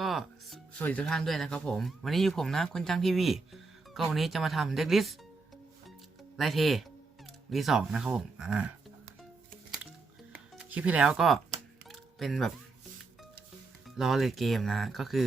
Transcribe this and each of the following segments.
ก็สวัสดีทุกท่านด้วยนะครับผม วันนี้อยู่ผมนะคุณจ้างทีวี ก็วันนี้จะมาทำเด็กลิสไลเทวีสองนะครับผมอ่าคลิปที่แล้วก็เป็นแบบรอเลยเกมนะ ก็คือ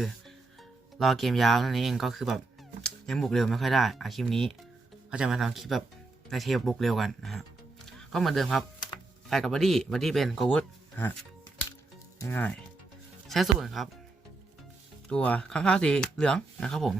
รอเกมยาวนั่นเองก็คือแบบยังบุกเร็วไม่ค่อยได้อะคลิปนี้ก็จะมาทำคลิปแบบไลเทบุกเร็วกันนะฮะก็เหมือนเดิมครับใส่กับบัดดี้บัดดี้เป็นกวุฒฮะง่ายๆใช้ส่วนครับ ตัวข้างข้าวสีเหลืองนะครับผม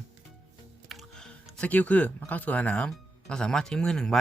สกิลคือมาเข้าสู่สนามเราสามารถทิ้งมือหนึ่งใบ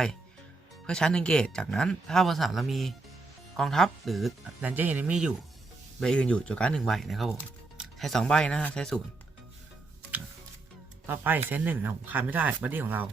เพื่อชาร์จหนึ่งเกตจากนั้นถ้าบนสนามเรามีกองทัพหรือดันเจี้ยนเอนมี่อยู่ใบอื่นอยู่จดการหนึ่งใบนะครับผมใช้สองใบนะฮะใช้ศูนย์ต่อไปเซนหนึ่งนะผมขาดไม่ได้บัดดี้ของเรา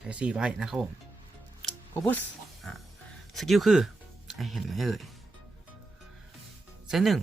ใช้สี่ใบนะครับผมโกบุสสกิลคือเห็นไหมเอ่ยเซนหนึ่ง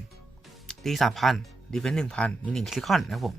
ตีสามพัน ดีเฟนหนึ่งพันมีหนึ่งคลิคอนนะครับผม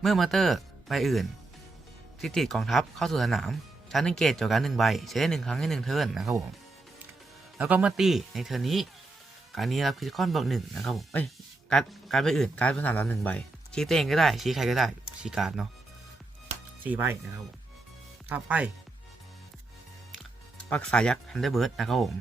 เมื่อมาเตอร์ใบอื่นที่ติดกองทัพเข้าสู่สนามชาร์จหนึ่งเกตจดการหนึ่งใบใช้ได้หนึ่งครั้งในหนึ่งเทิร์นนะครับผม แล้วก็เมื่อตีในเทิร์นนี้ การนี้รับคริติคอนบอกหนึ่งนะครับผม เอ้ย การการดใบอื่น การดภาษาเราหนึ่งใบ ชี้ตัวเองก็ได้ ชี้ใครก็ได้ ชี้การ์ดเนาะสี่ใบนะครับผม ต่อไป ปักสายักษ์ทันเดอร์เบิร์ดนะครับผม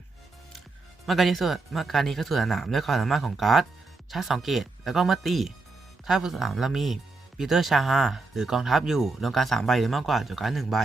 เมื่อการนี้ส่วนเมื่อการนี้เข้าสู่สนามด้วยความสามารถของการ์ด ชาร์จสองเกต แล้วก็เมื่อตี ถ้าบนสนามเรามีปีเตอร์ชาฮาหรือกองทัพอยู่ลงการสามใบหรือมากกว่าจดการหนึ่งใบ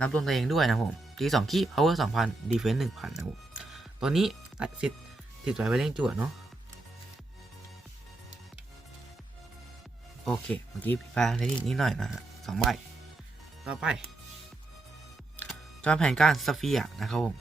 นับรวมตัวเองด้วยนะผมตีสองคีพาวเวอร์สองพันดีเฟนส์หนึ่งพันนะครับผมตัวนี้ตัดสิทธิ์ติดไว้ไว้เล่นจวดเนาะโอเค เมื่อกี้ผิดพลาดในนิดหน่อยนะฮะสองใบ ต่อไป จอมแผนการสเฟียนะครับผม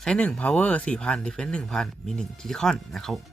ใช้หนึ่งพาวเวอร์สี่พันดีเฟนส์หนึ่งพันมีหนึ่งคิติคอนนะครับผม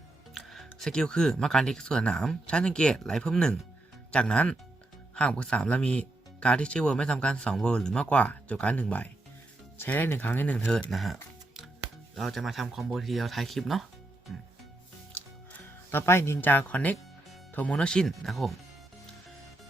สกิลคือมาการเล็กส่วนหนามชาร์จหนึ่งเกตไหลเพิ่มหนึ่งจากนั้นหากบวกสามเรามีการที่ชื่อเวอร์ไม่ทำการสองเวอร์หรือมากกว่าจดการดหนึ่งใบ ใช้ได้หนึ่งครั้งในหนึ่งเทิร์นนะฮะ เราจะมาทำคอมโบทีเดียวท้ายคลิปเนาะต่อไปนินจาคอนเน็กโทโมโนชินนะครับผม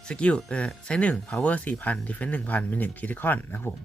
สกิลเอ่อใช้หนึ่งพาวเวอร์สี่พันดีเฟนส์หนึ่งพันมีหนึ่งคิติคอนนะครับผม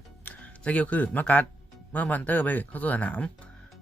สกิลคือเมื่อการ์ดเมื่อมอนเตอร์ไปเข้าสู่สนาม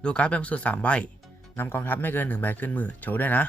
ดูการ์ดเป็นสุดสามใบ นำกองทัพไม่เกินหนึ่งใบขึ้นมือโชว์ได้วยนะ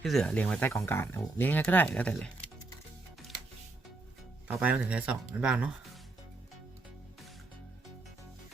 ที่เหลือเรียงไว้ใต้กองการนะครับผมเรียงยังไงก็ได้แล้วแต่เลย ต่อไปมาถึงเซตสองกันบ้างเนาะ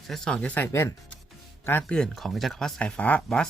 เซตสองจะใส่เป็นการตื่นของจักรพรรดิสายฟ้าบัส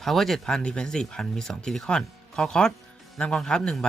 power 7,000 defense 4,000 มี2คิติคอน คอคอสนำกองทัพ1ใบ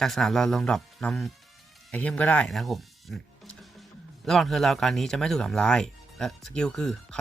จากสนามเราลงดรอปนำไอเทมก็ได้นะครับผม ระหว่างเธอเราการนี้จะไม่ถูกทำลาย และสกิลคือเค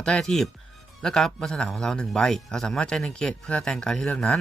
าน์เตอร์ทีฟแล้วกับบนสนามของเราหนึ่งใบ เราสามารถใจหนึ่งเกตเพื่อสแตนการดที่เลือกนั้น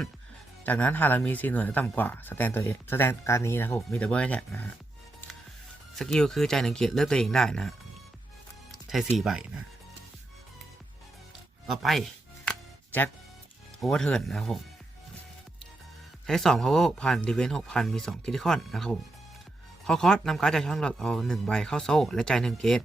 จากนั้นหากเรามีสีหน่วยต่ำกว่าสแตนตัวเองสแตนการดนี้นะครับผมมีดับเบิลแท็กนะฮะสกิลคือใจหนึ่งเกตเลือกตัวเองได้นะฮะใช้สี่ใบนะต่อไปแจ็คโอเวอร์เทิร์นนะครับผมใช้สอง power หกพันดีเวนหกพันมีสองคิติคอนนะครับผมคอคอสนำการ์ดจากช่องหลอดเอาหนึ่งใบเข้าโซ่และใจหนึ่งเกต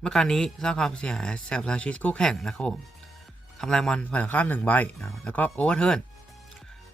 เมื่อการนี้สร้างความเสียหายแสบทางชีวิตคู่แข่งนะครับผม ทำลายมอนฝ่ายตรงข้ามหนึ่งใบนะแล้วก็โอเวอร์เทิร์น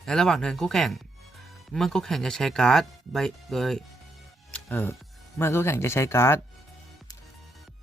ในระหว่างเทิร์นคู่แข่ง เมื่อคู่แข่งจะใช้การ์ดใบโดยเออเมื่อคู่แข่งจะใช้การ์ด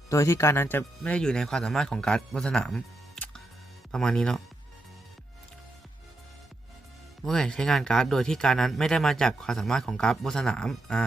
โดยที่การนั้นจะไม่ได้อยู่ในความสามารถของการ์ดบนสนาม ประมาณนี้เนาะเมื่อแข่งใช้งานการ์ดโดยที่การนั้นไม่ได้มาจากความสามารถของการ์ดบนสนามอ่า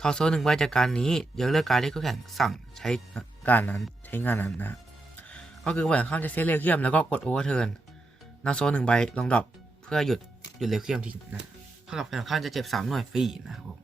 ทอโซหนึ่งใบจากการนี้ยกเลิกการที่คู่แข่งสั่งใช้การนั้นใช้งานนั้นนะ ก็คือฝ่ายข้ามจะเซตเลเคียมแล้วก็กดโอเวอร์เทิร์นนาโซหนึ่งใบลงดรอปเพื่อหยุดหยุดเลเคียมทิ้งนะเท่ากับฝ่ายข้ามจะเจ็บสามหน่วยฟรีนะครับผม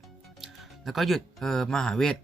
แล้วก็หยุดเออมหาเวท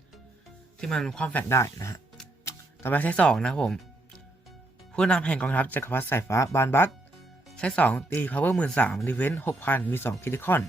ที่มันความแฟดได้นะฮะต่อไปใช้สองนะครับผม ผู้นำแห่งกองทัพจักรพรรดิสายฟ้าบานบัตใช้สองตีพาวเวอร์หมื่นสามดีเวนหกพันมีสองคิติคอน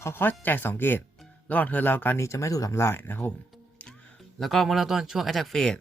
คอคอสจ่ายสองเกตระหว่างเธอเราการนี้จะไม่ถูกทำลายนะครับผม แล้วก็เมื่อเราต้นช่วง attack phase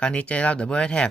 การนี้จะได้รับ double attack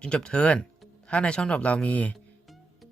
จนจบเทิร์นถ้าในช่องดรอปเรามี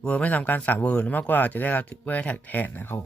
เวอร์ไม่ทำการสามเวอร์หรือมากกว่าจะได้รับ double attack แทนนะครับ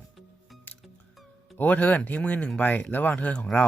โอเวอร์เทิร์นทิ้งมือหนึ่งใบระหว่างเทิร์นของเรา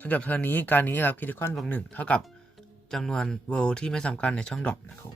จนจบเทิร์นนี้การนี้รับคิติคอนบวกหนึ่งเท่ากับจำนวนเวอร์ที่ไม่สำคัญในช่องดรอปนะครับ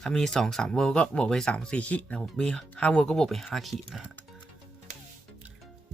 ถ้ามีสองสามเวอร์ก็บวกไปสามสี่ขีนะครับมีห้าเวอร์ก็บวกไปห้าขีนะฮะ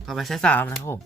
ต่อไปเซตสามนะครับผม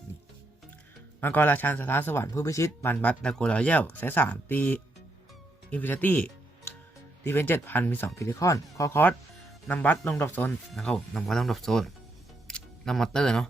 มังกรราชันสถานสวรรค์ผู้พิชิตบันบัตดาโกรอยเยลเซตสามตีอินฟินิตี้ ตีเป็นเจ็ดพันมีสองคิติคอนคอคอสนำบัตลงดรอปโซนนะครับผมนำบัตลงดรอปโซนนำมอเตอร์เนาะ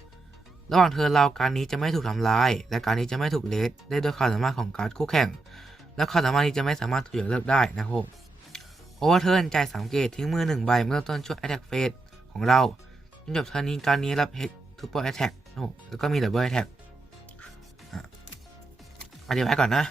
ระหว่างเทิร์นเราการนี้จะไม่ถูกทำลาย และการนี้จะไม่ถูกเลสได้ด้วยความสามารถของการ์ดคู่แข่ง และความสามารถนี้จะไม่สามารถถูกยกเลิกได้นะครับผมโอเวอร์เทิร์นจ่ายสามเกตทิ้งมือหนึ่งใบเมื่อต้นช่วง Attack Phase ของเราจนจบเทิร์นนี้การนี้รับเฮดทูเปอร์แอทแทกนะครับแล้วก็มีดับเบิลแอทแทกอธิบายก่อนนะ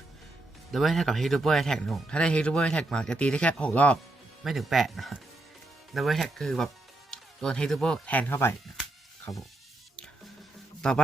ดับเบิลแทแทกกับเฮดูเปอร์แทแทกนะครับผมถ้าได้เฮดูเปอร์แทแทกมาจะตีได้แค่หกรอบ ไม่ถึงแปดนะดับเบิลแทแทกคือแบบโดนเฮดูเปอร์แทนเข้าไปนะครับผมต่อไป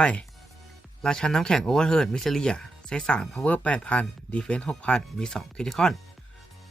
ราชันน้ำแข็งโอเวอร์เทิร์นมิสเลียใช้สามพาวเวอร์แปดพันดีเฟนส์หกพันมีสองคริติคอน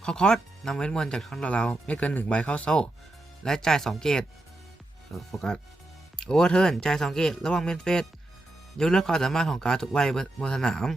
คอคอสนำเวทมนต์จากช่องเราไม่เกินหนึ่งใบเข้าโซ่ และจ่ายสองเกตเออโฟกัสโอเวอร์เทิร์นจ่ายสองเกตระหว่างเมนเฟสยกเลิกความสามารถของการทุกใบบนสนาม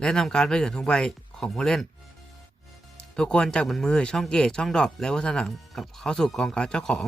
และนำการดไปเหลือทุกใบของผู้เล่น ทุกคนจากบนมือช่องเกตช่องดรอปและบนสนามกับเข้าสู่กองการ์ดเจ้าของ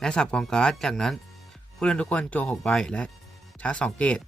และสับกองการ์ดจากนั้น ผู้เล่นทุกคนโจหกใบและชาร์จสองเกต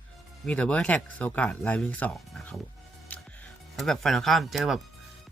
มีดับเบิลแท็กโซกาดไลวิงสองนะครับผมแล้วแบบฝ่ายตรงข้ามเจอแบบ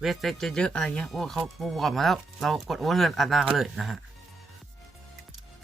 เวสเซ็ตเยอะๆอะไรเงี้ยโอ้เขามูฟออกมาแล้วเรากดโอเวอร์เทิร์นอัดหน้าเขาเลยนะฮะ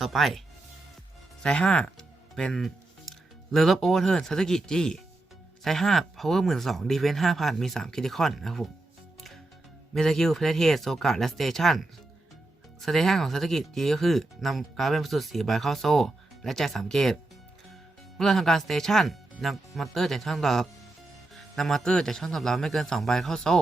ต่อไปไซห้าเป็นเรือรบโอเวอร์เทิร์นซาสึกิจี ไซห้าพาวเวอร์หมื่นสองดีเฟนห้าพันมีสามคิติคอนนะครับผมเมตาคิวเพลเทสโซกาและสเตชันสเตชันของซาสึกิจีก็คือนำการเป็นประสุดสีใบเข้าโซ่ และแจ่ายสามเกต เมื่อเราทำการสเตชันนำมอเตอร์จากช่องตอบนำมอเตอร์จากช่องตอบรับไม่เกิน 2 ใบเข้าโซ่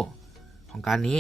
ของการนี้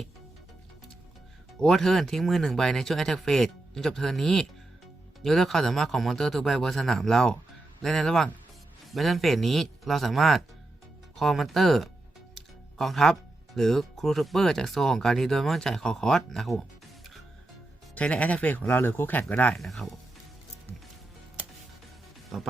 โอเวอร์เทิร์นทิ้งมือ 1 ใบในช่วง Attack Phase จนจบเทิร์นนี้ยกเลิกความสามารถของมอนเตอร์ทุกใบบนสนามเรา และในระหว่าง Battle Phase นี้เราสามารถ คอมมอนเตอร์ กองทัพ หรือครูทูเปอร์จากโซของการนี้โดยไม่ต้องจ่ายคอคอสนะครับผมใช้ใน Attack Phase ของเราหรือคู่แข่งก็ได้นะครับผมต่อไป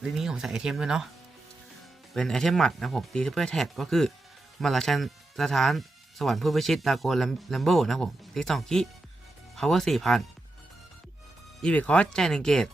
เรื่องนี้ผมใส่ไอเทมด้วยเนาะเป็นไอเทมหมัดนะผมตีทิปเปอร์แท็กก็คือมาราชันสถานสวรรค์ผู้พิชิตดาโกนแลมโบนะผมตีสองคิพาวเวอร์สี่พันอีเบคอสใจหนึ่งเกต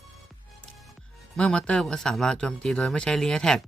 เมื่อมอเตอร์บนสามเราโจมตีโดยไม่ใช้ลิงแท็ก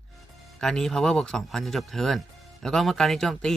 การนี้พาวเวอร์บวกสองพันจนจบเทิร์นแล้วก็เมื่อการนี้โจมตี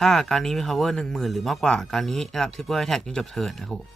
ถ้าการนี้มีพาวเวอร์หนึ่งหมื่นหรือมากกว่า การนี้ได้รับทิปเปอร์แท็กจนจบเทิร์นนะครับผม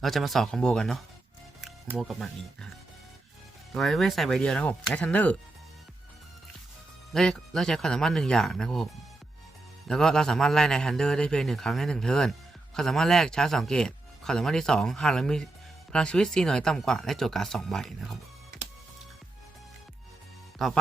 เราจะมาสอบคอมโบกันเนาะคอมโบกับมันนี้นะฮะโดยเวทใส่ใบเดียวนะครับผมแอทเทนเดอร์เราจะเราใช้ความสามารถหนึ่งอย่างนะครับผมแล้วก็เราสามารถไล่ในทันเดอร์ได้เพียงหนึ่งครั้งในหนึ่งเทิร์นความสามารถแรกชาร์จสองเกตความสามารถที่สองหากเรามีพลังชีวิตสี่หน่วยต่ำกว่าและโจการ์ดสองใบนะครับ ต่อไป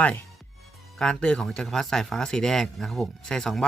การเตือนของจักรพรรดิสายฟ้าสีแดงนะครับผมใส่สองใบ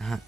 นะฮะ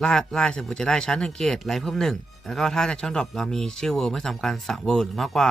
ไล่ไล่เสร็จปุ๊บจะได้ชาร์จหนึ่งเกตไลเพิ่มหนึ่งแล้วก็ถ้าในช่องดรอปเรามีชื่อเวิร์ไม่สำคัญสามเวิร์หรือมากกว่า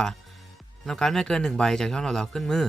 นำการไม่เกิน 1 ใบจากช่องดรอปเราขึ้นมือ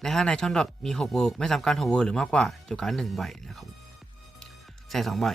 และถ้าในช่องดรอปมี6เวอร์ไม่ซ้ำกัน6เวอร์หรือมากกว่าจุการด1ใบนะครับใส่2ใบ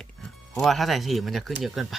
เพราะว่าถ้าใส่4มันจะขึ้นเยอะเกินไป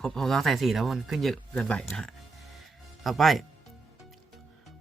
ผมผมลองใส่4แล้วมันขึ้นเยอะเกินไปนะฮะต่อไป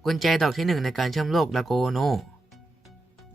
กุญแจดอกที่ 1 ในการเชื่อมโลกดาโกโน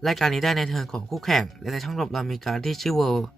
รายการนี้ได้ในเทิร์นของคู่แข่ง และในช่องดรอปเรามีการดที่ชื่อเวอร์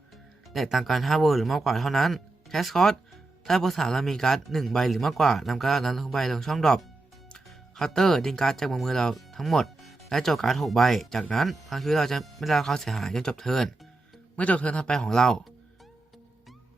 แตกต่างกัน5เวอร์หรือมากกว่าเท่านั้น แคสคอร์ถ้าภาษาเรามีการ์ด1ใบหรือมากกว่านำการ์ดนั้นทุกใบลงช่องดรอปคาน์เตอร์ดึงการ์ดจากมือเราทั้งหมด และโจทย์การ์ด6ใบ จากนั้นพลังชีวิตเราจะไม่ได้รับความเสียหายจนจบเทิร์นเมื่อจบเทิร์นถัดไปของเรา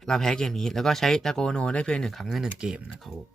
เราแพ้เกมนี้แล้วก็ใช้ดาโกโนได้เพียงหนึ่งครั้งในหนึ่งเกมนะครับ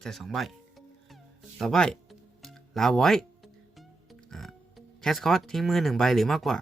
ใส่สองใบต่อไปลาไวท์ แคสคอตทิ้งมือหนึ่งใบหรือมากกว่า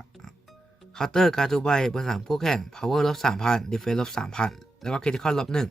เคาน์เตอร์การ์ดทุกใบบนสามคู่แข่ง power ลบสามพันดีเฟนลบสามพันแล้วก็คริติคอลลบหนึ่ง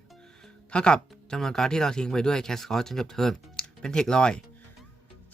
เท่ากับจำนวนการ์ดที่เราทิ้งไปด้วยแคสคอตจนจบเทิร์นเป็นเทคลอย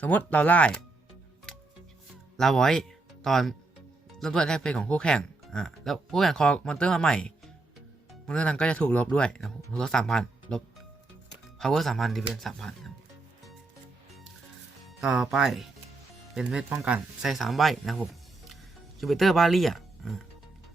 สมมติเราไล่ลาไว้ตอนเริ่มต้นแทกเพลของคู่แข่งอ่าแล้วคู่แข่งคอมอนเตอร์มาใหม่มอนเตอร์นั้นก็จะถูกลบด้วยนะลบสามพันลบ power สามพันดีเฟนสามพันต่อไป เป็นเวทป้องกันใส่สามใบนะครับผมจูปิเตอร์บาเรีย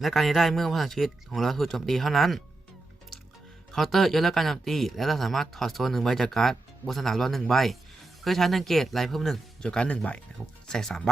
และการนี้ได้เมื่อพลังชีวิตของเราถูกโจมตีเท่านั้นเคาน์เตอร์ยกเลิกการโจมตี และเราสามารถถอดโซนหนึ่งใบจากการ์ดบนสนามเราหนึ่งใบ เพื่อใช้หนึ่งเกตไลเพิ่มหนึ่งโจการ์ดหนึ่งใบนะครับใส่สามใบ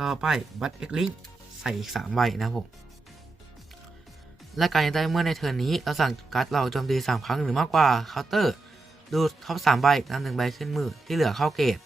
ต่อไปบัตเอ็กลิงใส่อีกสามใบนะครับผมและการได้เมื่อในเทิร์นนี้เราสั่งการ์ดเราโจมตีสามครั้งหรือมากกว่าเคาน์เตอร์ ดูท็อปสามใบนำหนึ่งใบขึ้นมือที่เหลือเข้าเกต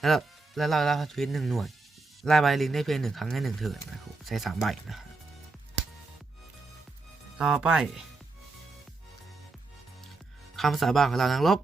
แล้วแล้วเราได้ชีวิตหนึ่งหน่วยไล่ใบลิงได้เพียงหนึ่งครั้งในหนึ่งเทิร์นนะครับใส่สามใบนะต่อไปคำสาบานของเรานักรบ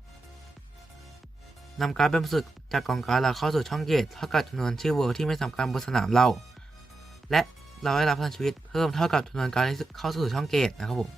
นำการ์ดเป็นศึกจากกองการ์ดเราเข้าสู่ช่องเกตเท่ากับจำนวนชื่อเวิร์ที่ไม่สำคัญบนสนามเรา และเราได้รับพลังชีวิตเพิ่มเท่ากับจำนวนการ์ดที่เข้าสู่ช่องเกตนะครับผม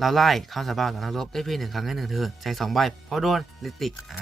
เราไล่คำสาบานของนักรบได้เพียงหนึ่งครั้งในหนึ่งเทิร์นใส่สองใบเพราะโดนลิติกอ่า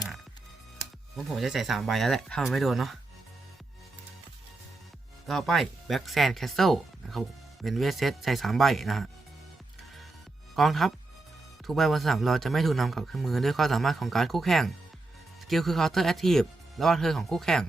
ผมผมจะใส่สามใบแล้วแหละ ถ้ามันไม่โดนเนาะต่อไปแบ็กแซนแคสเซิลนะครับเป็นเวทเซตใส่สามใบนะฮะกองทัพทุกใบบนสนามเราจะไม่ถูกนำกลับขึ้นมือด้วยข้อสามารถของการดคู่แข่งสกิลคือ counter active ระหว่างเทิร์ของคู่แข่ง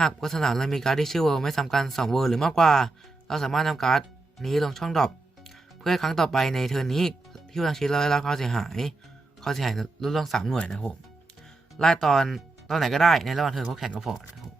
หากบนสนามเรามีการ์ดที่ชื่อเวอร์ไม่ซ้ำกัน2เวอร์หรือมากกว่า เราสามารถนำการ์ดนี้ลงช่องดรอป พื่อครั้งต่อไปในเทิร์นนี้ที่พลังชีวิตเราได้รับความเสียหายความเสียหายลดลง3หน่วยนะครับผมไล่ตอนตอนไหนก็ได้ในระหว่างเทิร์นคู่แข่งก็พอนะครับ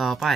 ต่อไป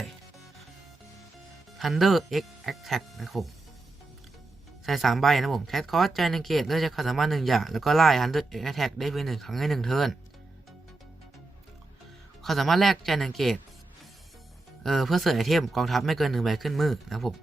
Thunder X Attack นะครับใส่สามใบนะครับผมแคทคอสใจนังเกตเลือกจากความสามารถหนึ่งอย่าง แล้วก็ไล่ Thunder X Attack ได้เพียงหนึ่งครั้งในหนึ่งเทิร์นความสามารถแรกใจนังเกตเออเพื่อเสร์ฟไอเทมกองทัพไม่เกินหนึ่งใบขึ้นมือนะครับผม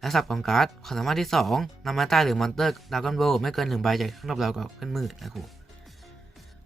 และสับกองการ์ดความสามารถที่ 2นำมาใต้หรือมอนเตอร์ดาวกอนโบไม่เกินหนึ่งใบจากข้างนอกเราก็ขึ้นมือนะครับ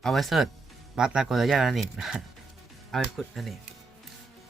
เอาไว้เสิร์ชบัตตาโกระยะนั่นเองนะเอาไว้ขุดนั่นเอง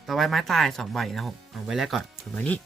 ต่อไปไม้ตายสองใบนะครับผมเอาไว้แรกก่อนใบนี้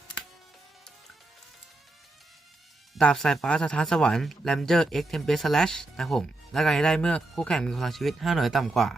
ดาบสายฟ้าสถานสวรรค์แลมเจอร์เอ็กเทมเปสแลชนะครับผมและการได้เมื่อคู่แข่งมีพลังชีวิต5หน่วยต่ำกว่า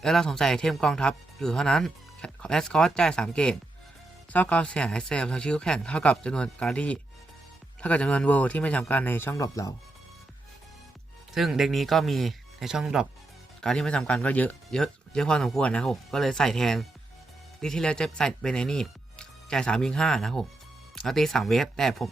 และเราสงสัยเทมกองทัพอยู่เท่านั้นแอสคอร์จ่าย3เกต เท่ากับเสียหายเซลล์ทางชื่อแข่งเท่ากับจำนวนการที่เท่ากับจำนวนเวลที่ไม่จำกัดในช่องดรอปเรา ซึ่งเด็กนี้ก็มีในช่องดรอปการที่ไม่จำกัดก็เยอะเยอะเยอะพอสมควรนะครับผมก็เลยใส่แทนที่ที่แล้วจะใส่เป็นไอ้นี่จ่ายสามยิงห้านะครับผมแล้วตีสามเวฟแต่ผม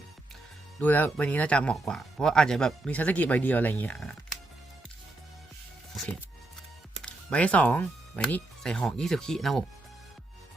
ดูแล้วใบนี้น่าจะเหมาะกว่า เพราะอาจจะแบบมีซัสกิใบเดียวอะไรเงี้ยโอเคใบที่สองใบนี้ใส่หอกยี่สิบขีนะครับผม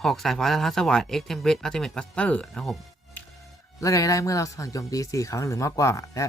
หอกสายฟ้าสะท้านสว่าง X Tempest Ultimate Buster นะครับผมแล้วก็ได้เมื่อเราสั่งโจมตี 4 ครั้งหรือมากกว่า และ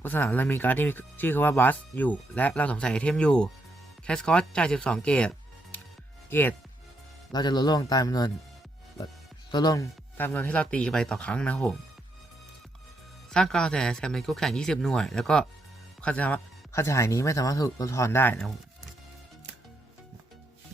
บนสนามเรามีการที่มีชื่อคำว่าบัสอยู่ และเราสงสัยไอเทมอยู่แคสคอสจ่าย 12 เกตเกตเราจะลดลงตามจำนวนลดลงตามจำนวนที่เราตีไปต่อครั้งนะครับผมสร้างกราวเสียหายแซมเป็นคู่แข่ง 20 หน่วย แล้วก็ค่าเสียหายค่าเสียหายนี้ไม่สามารถถูกลดทอนได้นะครับผม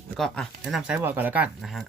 แล้วก็อะแนะนำไซส์บอร์ดก่อนแล้วกันนะฮะ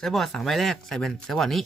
ไซบอร์ดสามใบแรกใส่เป็นไซบอร์ดนี้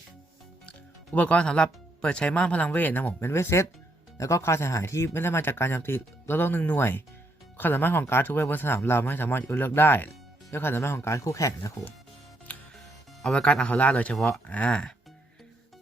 อุปกรณ์สำหรับเปิดใช้ม่านพลังเวทนะผมเป็นเวทเซตแล้วก็ความเสียหายที่ไม่ได้มาจากการโจมตีลดลงหนึ่งหน่วยความสามารถของการ์ดทุกใบบนสนามเราไม่สามารถเลือกได้ด้วยความสามารถของการ์ดคู่แข่งนะครับเอาไว้การอัลทาร่าโดยเฉพาะอ่า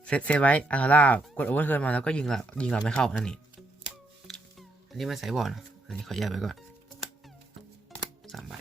เซตเซตไว้อัลทาร่ากดโอเวอร์เทิร์นมาแล้วก็ยิงเรายิงเราไม่เข้านั่นเองอันนี้ไม่ใส่บอร์ดนะอันนี้ขอแยกไว้ก่อนสามใบ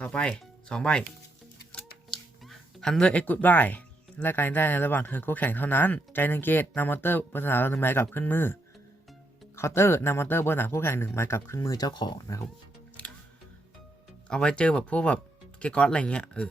ต่อไปสองใบ Thunder X Goodbye และการได้ในระหว่างเทิร์นคู่แข่งเท่านั้น ใจหนึ่งเกตนำมอเตอร์บนสนามหนึ่งใบกลับขึ้นมือคาน์เตอร์นำมอเตอร์บนสนามคู่แข่งหนึ่งใบกลับขึ้นมือเจ้าของนะครับ เอาไว้เจอแบบพวกแบบเกกอสอะไรเงี้ยเออ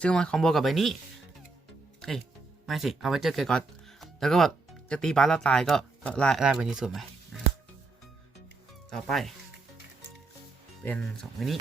ซึ่งมันคอมโบกับใบนี้ เอ้ยไม่สิ เอาไว้เจอเกกอสแล้วก็แบบจะตีบ้าเราตายก็ก็ไล่ไล่ใบนี้ส่วนไปนะครับต่อไป เป็นสองใบนี้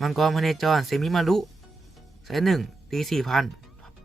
มังกรพเนจรเซมิมารุ สายหนึ่งตีสี่พัน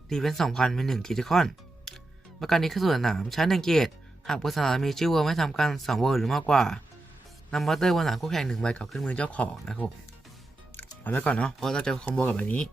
ตีเป็นสองพันเป็นหนึ่งคิจิคอนประกันนี้ขึ้นสู่สนามชั้นหนึ่งเกตหากบนสนามมีชื่อเวอร์ไม่ทำกันสองเวอร์หรือมากกว่านำบัตเตอร์บนสนามคู่แข่งหนึ่งใบกับขึ้นมือเจ้าของนะครับเอาไว้ก่อนเนาะเพราะเราจะคอมโบกับแบบนี้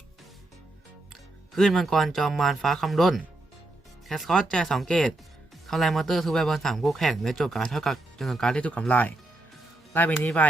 ขึ้นมังกรจอมมารฟ้าคำด้นแคสคอสแจสองเกตทำลายมอเตอร์ทุกใบบนสนามคู่แข่งและโจทย์การเท่ากับจำนวนการดที่ถูกทำลายไล่ไปนี้ไป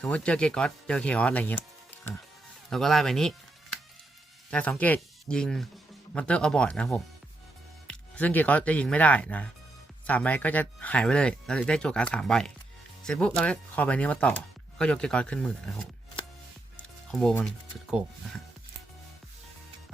สมมติเจอเกตกอสเจอเคออสอะไรเงี้ยแล้วก็ไล่ไปนี้ จากสังเกตยิงมอนเตอร์อบอร์ดนะผม ซึ่งเกียร์ก็จะยิงไม่ได้นะสามใบก็จะหายไปเลย เราจะได้โจการ์ดสามใบ เสร็จปุ๊บเราก็คอใบนี้มาต่อ ก็ยกเกียร์กอร์ขึ้นมือนะครับผมคอมโบมันสุดโกงนะฮะ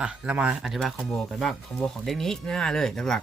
อะเรามาอธิบายคอมโบกันบ้าง คอมโบของเด็กนี้ง่ายเลยหลัก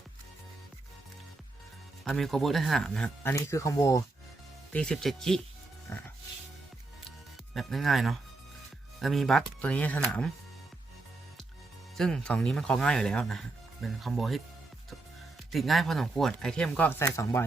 ๆมันมีคอมโบในสนามนะฮะอันนี้คือคอมโบตีสิบเจ็ดคิแบบง่ายๆเนาะแล้วมีบัตตัวนี้สนาม ซึ่งสองนี้มันคอง่ายอยู่แล้วนะเป็นคอมโบที่ติดง่ายพอสมควรไอเทมก็ใส่สองใบ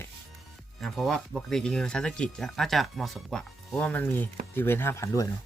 นะเพราะว่าปกติยูนิซาสกิจะน่าจะเหมาะสมกว่า เพราะว่ามันมีดีเวนห้าพันด้วยเนาะ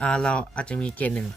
อ่าเราอาจจะมีเกรดหนึ่ง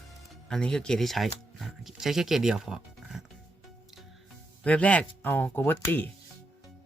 อันนี้คือเกรดที่ใช้นะใช้แค่เกรดเดียวพอเว็บแรกเอาโกบตี้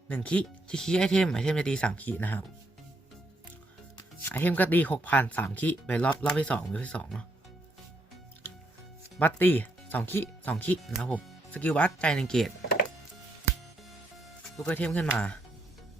หนึ่งคิที่คีไอเทมไอเทมจะตีสามคินะครับไอเทมก็ตีหกพันสามคิไปรอบรอบที่สองเว็บที่สองเนาะ บัตตี้สองคิสองคินะครับผมสกิลบัตใจหนึ่งเกตลูกไอเทมขึ้นมา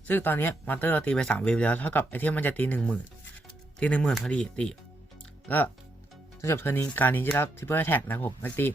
ซึ่งตอนนี้มอนเตอร์เราตีไปสามเวฟแล้วเท่ากับไอเทมมันจะตีหนึ่งหมื่นตีหนึ่งหมื่นพอดีตีแล้วสำหรับเทอร์นี้การนี้จะรับทิปเปอร์แท็กนะครับผมแล้วตี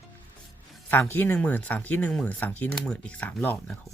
สามคีหนึ่งหมื่นสามคีหนึ่งหมื่นสามคีหนึ่งหมื่นอีกสามรอบนะครับ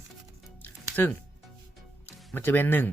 ซึ่งมันจะเป็นหนึ่ง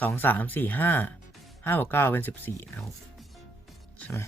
สองสามสี่ห้าห้าบวกเก้าเป็นสิบสี่นะครับ ใช่ไหม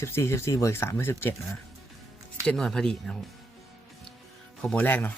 สิบสี่สิบสี่บวกสามเป็นสิบเจ็ดนะ ดหน่วยพอดีนะครับคอมโบแรกเนาะ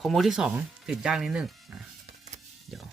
คอมโบที่สองติดยากนิดนึงนะเดี๋ยว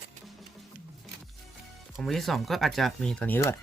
คอมโบที่สองก็อาจจะมีตัวนี้ด้วย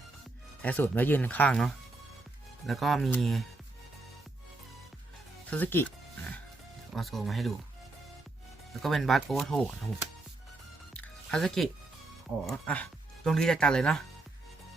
แต่สูตรไว้ยืนข้างเนาะแล้วก็มีซูซูกิวาโซมาให้ดู แล้วก็เป็นบัสโอเวอร์โทนะครับผมคาซากิอ๋ออะตรงนี้จะจัดเลยเนาะ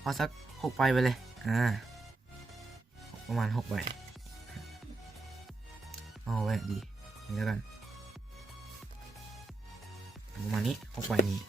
พอสักหกใบไปเลย อ่า ประมาณหกใบเอาไว้ดีนี่แล้วกันประมาณนี้หกใบนี้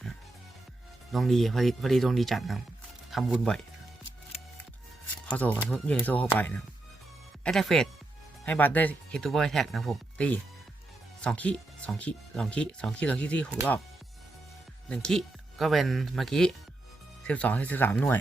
ดวงดีพอดีพอดีดวงดีจัดนะทำบุญบ่อยเข้าโซ่อยู่ในโซ่เข้าไปนะแอตแทกเฟสให้บัตได้ฮิตตูเบอร์แท็กนะผมตีสองขีสองขีสองขีสองขีสองขีที่หกรอบหนึ่งขี้ก็เป็นเมื่อกี้สิบสองสิบสามหน่วย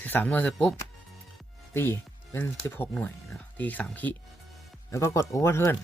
สิบสามหน่วยเสร็จปุ๊บ ตีเป็นสิบหกหน่วยนะตีสามขีแล้วก็กดโอเวอร์เทิร์น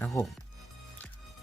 นะครับผม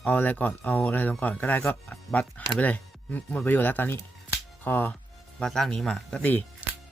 เอาอะไรก่อน เอาอะไรลงก่อนก็ได้ก็บัตรหายไปเลยหมดประโยชน์แล้วตอนนี้ พอบัตรล่างนี้มา ก็ตี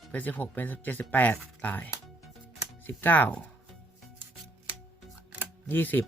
เป็นสิบหกเป็นเจ็ดสิบแปดตายสิบเก้ายี่สิบ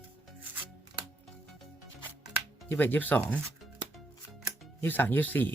ยี่สิบเอ็ดยี่สิบสองยี่สามยี่สี่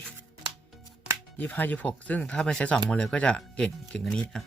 ยี่ห้ายี่หกซึ่งถ้าเป็นเซสองหมดเลยก็จะเก่งเก่งอันนี้อะ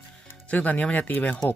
ซึ่งตอนนี้มันจะตีไปหก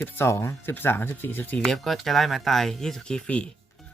สิบสองสิบสามสิบสี่สิบสี่เวฟก็จะได้มาตายยี่สิบคีฟรี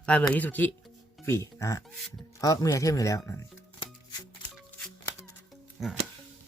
ไล่เลยยี่สิบกิฟรีนะฮะเพราะมีไอเทมอยู่แล้วนั่น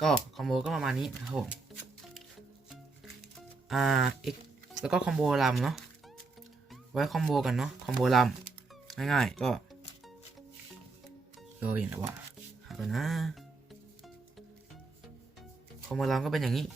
ก็คอมโบก็ประมาณนี้ครับผมอ่าอีกแล้วก็คอมโบลำเนาะไว้คอมโบกันเนาะคอมโบลำง่ายๆก็โดยนะวะหาก่อนนะคอมโบลำก็เป็นอย่างนี้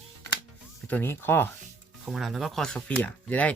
ตัวนี้ข้อคอมโบลำแล้วก็คอสเฟียจะได้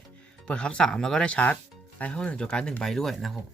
เปิดทับสามแล้วก็ได้ชาร์จไลท์เพิ่มหนึ่งจุดการ์ดหนึ่งใบด้วยนะครับ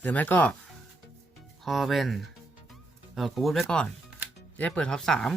หรือไม่ก็คอเป็นเออกูพูดไว้ก่อน จะได้เปิดท็อปสาม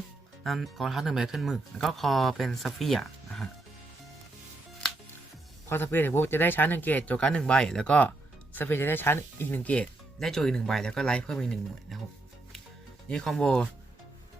นำกองทัพหนึ่งใบขึ้นมือ แล้วก็คอเป็นซัฟเฟียนะฮะพอซัฟเฟียถึงปุ๊บจะได้ชาร์จหนึ่งเกตโจการ์ดหนึ่งใบ แล้วก็ซัฟเฟียจะได้ชาร์จอีกหนึ่งเกตได้โจอีกหนึ่งใบแล้วก็ไลท์เพิ่มอีกหนึ่งหน่วยนะครับนี่คอมโบ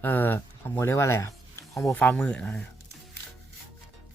เอ่อคอมโบเรียกว่าอะไรอะ อมโบฟาร์มือนะ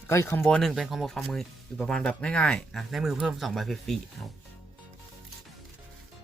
ก็อีกคอมโบหนึ่งเป็นคอมโบฟาร์มืออยู่ประมาณแบบง่ายๆนะได้มือเพิ่มสองใบฟรีๆครับ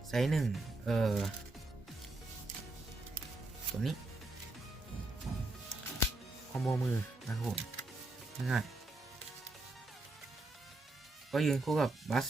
ไซส์หนึ่งเออตัวนี้คอมโบมือนะครับผมง่ายๆก็ยืนคู่กับบัส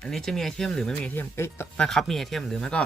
อันนี้จะมีไอเทมหรือไม่มีไอเทมเอ้ยบังคับมีไอเทมหรือไม่ก็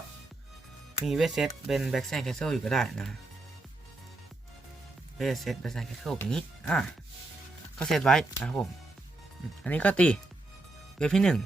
มีเวทเซตเป็นแบ็กแซนแคสเซิลอยู่ก็ได้นะ เวทเซตแบ็กแซนแคสเซิลอย่างนี้ อะ ก็เซตไว้นะครับผม อันนี้ก็ตี เวฟที่หนึ่ง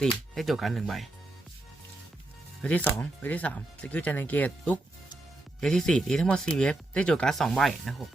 ตีได้จทย์กันหนึ่งใบ เวฟที่สองเวฟที่สามสกิลจันเกตลุกเวฟที่สี่ตีทั้งหมดสี่เวฟได้จทย์การ์ดสองใบนะครับผม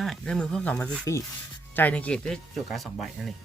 ง่ายๆได้มือเพิ่มสองใบฟรีๆจ่ายหนึ่งเกตได้จทย์การ์ดสองใบนั่นเอง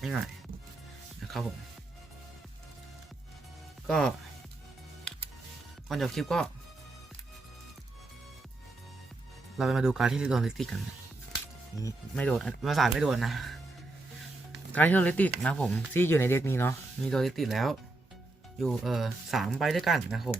ง่ายๆนะครับผม ก็ก่อนจบคลิปก็ เราไปมาดูการดที่โดนลิติกกันไม่โดนภาษาไม่โดนนะ การดที่โดนลิติกนะผมที่อยู่ในเด็กนี้เนาะมีโดนลิติกแล้ว อยู่เออสามใบด้วยกันนะผม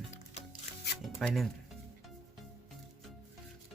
ใบหนึ่ง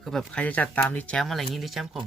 คือแบบใครจะจัดตามลิชแชมป์อะไรอย่างงี้ลิชแชมป์ของ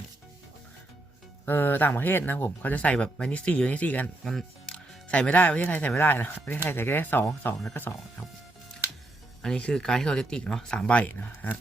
เออต่างประเทศนะผมเขาจะใส่แบบใบนี้สี่อยู่นี่สี่กันมันใส่ไม่ได้ประเทศไทยใส่ไม่ได้นะประเทศไทยใส่แค่สองสองแล้วก็สองครับ อันนี้คือการดที่โดนลิติกเนาะสามใบนะฮะ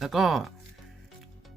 แล้วก็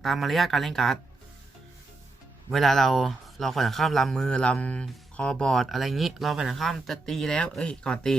ตามมารยาทการเล่นการ์ด เวลาเราเราฝ่ายตรงข้ามลำมือลำคอบอร์ดอะไรอย่างนี้ เราฝ่ายตรงข้ามจะตีแล้ว เอ้ย ก่อนตี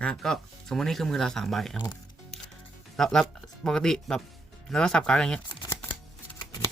นะก็สมมตินี่คือมือเราสามใบนะครับผมแล้วแล้วปกติแบบแล้วก็สับการ์ดอย่างเงี้ย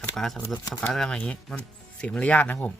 สับการ์ดสับสับการ์ดอะไรอย่างเงี้ยมันเสียมารยาทนะผม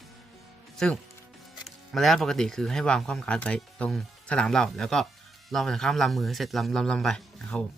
ซึ่งมารยาทปกติคือให้วางความการ์ดไว้ตรงสนามเราแล้วก็รอไปถึงข้ามลำมือเสร็จลำลำลำไปนะครับผม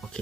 โอเค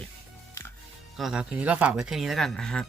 ก็สำหรับคืนนี้ก็ฝากไว้แค่นี้แล้วกันนะฮะ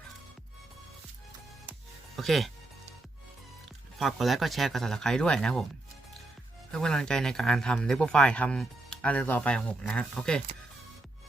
โอเค ฝากกดไลค์ก็แชร์กดติดตามด้วยนะผม เพื่อเป็นกำลังใจในการทำเลโกไฟล์ทำอะไรต่อไปของผมนะฮะ โอเค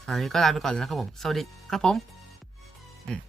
สำหรับนนี้ก็ลาไปก่อนแล้วครับผม สวัสดีครับผม อืม